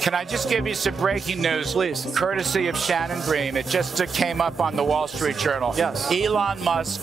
Can I just give you some breaking news? Please. Courtesy of Shannon Bream. It just came up on the Wall Street Journal. Yes. Elon Musk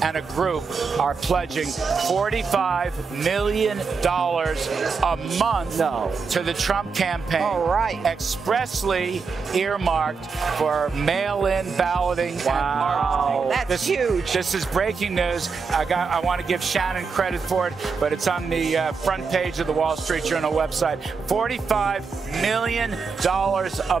and a group are pledging $45 million a month No. to the Trump campaign. All right. Expressly earmarked for mail-in balloting and Wow. harvesting. That's this, huge. This is breaking news. I got. I want to give Shannon credit for it, but it's on the uh, front page of the Wall Street Journal website. Forty-five million dollars a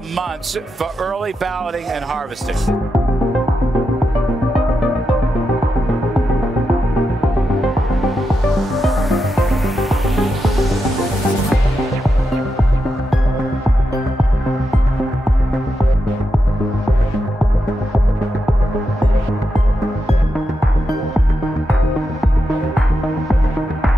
month for early balloting and harvesting.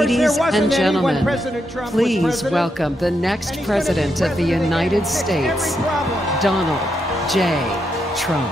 Ladies and gentlemen, President please welcome the next he's President of the United to fix every States. Donald J. Trump.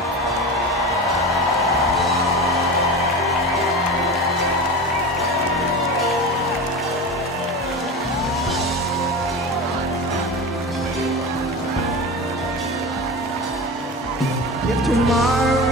If tomorrow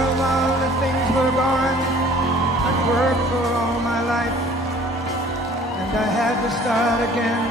I had to start again.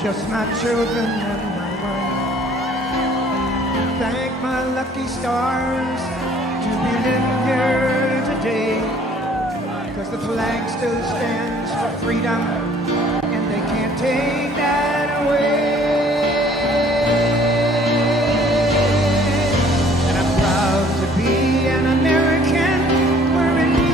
Just my children and my wife. Thank my lucky stars to be living here today, because the flag still stands for freedom, and they can't take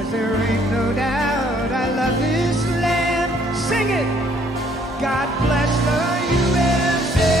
Cause there ain't no doubt I love this land. Sing it! God bless the USA.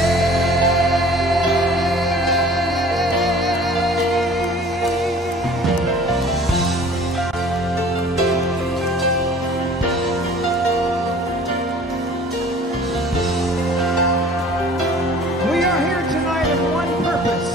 We are here tonight with one purpose,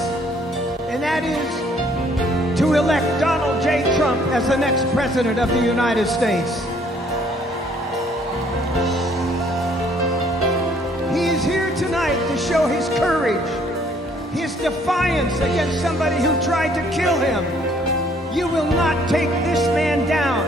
and that is to elect As the next president of the United States. He is here tonight to show his courage, his defiance against somebody who tried to kill him. You will not take this man down.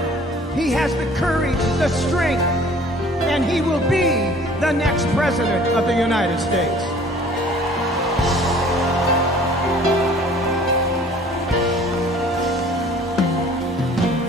He has the courage, the strength, and he will be the next president of the United States.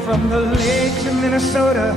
From the lakes of Minnesota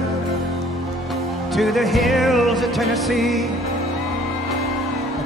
to the hills of Tennessee,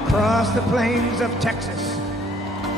across the plains of Texas,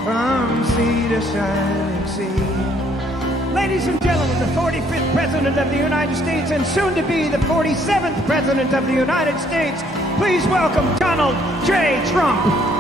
from sea to shining sea. Ladies and gentlemen, the 45th President of the United States and soon to be the 47th President of the United States, please welcome Donald J. Trump.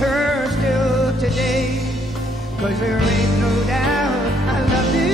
her still today. Cause there ain't no doubt I love you.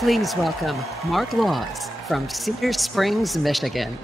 Please welcome Mark Laws from Cedar Springs, Michigan.